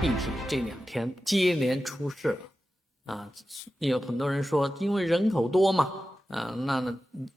地铁这两天接连出事了，啊，有很多人说因为人口多嘛，啊，那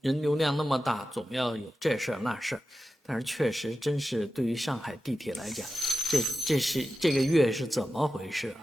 人流量那么大，总要有这事儿那事儿。但是确实真是对于上海地铁来讲，这这是这个月是怎么回事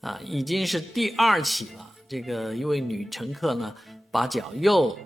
啊？啊，已经是第二起了。这个一位女乘客呢，把脚又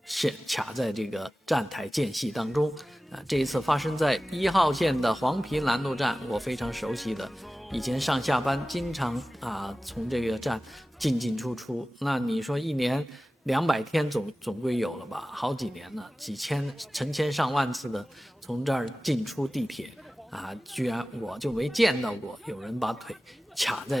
陷卡在这个站台间隙当中，啊，这一次发生在一号线的黄陂南路站，我非常熟悉的。以前上下班经常啊从这个站进进出出，那你说一年两百天总总归有了吧？好几年了，几千成千上万次的从这儿进出地铁啊，居然我就没见到过有人把腿卡在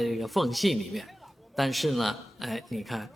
这个缝隙里面。但是呢，哎，你看，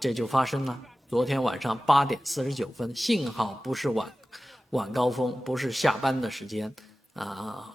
这就发生了。昨天晚上八点四十九分，幸好不是晚晚高峰，不是下班的时间啊，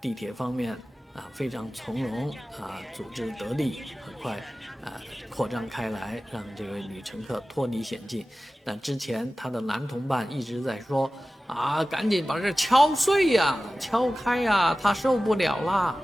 地铁方面。啊，非常从容啊，组织得力，很快啊扩张开来，让这位女乘客脱离险境。但之前她的男同伴一直在说啊，赶紧把这敲碎呀，敲开呀，她受不了啦。啊，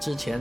之前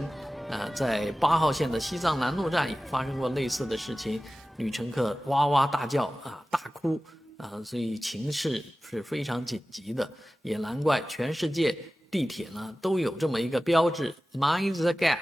啊在八号线的西藏南路站也发生过类似的事情，女乘客哇哇大叫啊，大哭啊，所以情势是非常紧急的，也难怪全世界。地铁呢都有这么一个标志，mind the gap，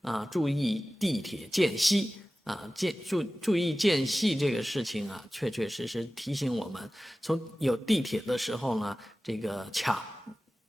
啊，注意地铁间隙啊，间注注意间隙这个事情啊，确确实实提醒我们，从有地铁的时候呢，这个卡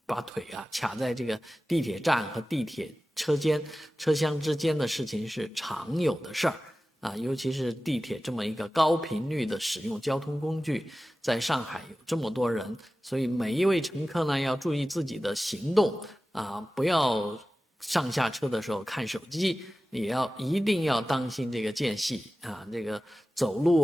把腿啊卡在这个地铁站和地铁车间车厢之间的事情是常有的事儿。啊，尤其是地铁这么一个高频率的使用交通工具，在上海有这么多人，所以每一位乘客呢要注意自己的行动啊，不要上下车的时候看手机，也要一定要当心这个间隙啊，这个走路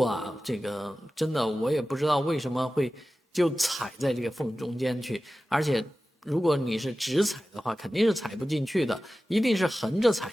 啊，这个真的我也不知道为什么会就踩在这个缝中间去，而且如果你是直踩的话，肯定是踩不进去的，一定是横着踩。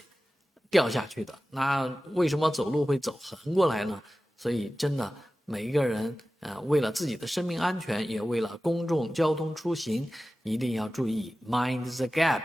掉下去的那为什么走路会走横过来呢？所以真的每一个人呃，为了自己的生命安全，也为了公众交通出行，一定要注意 mind the gap。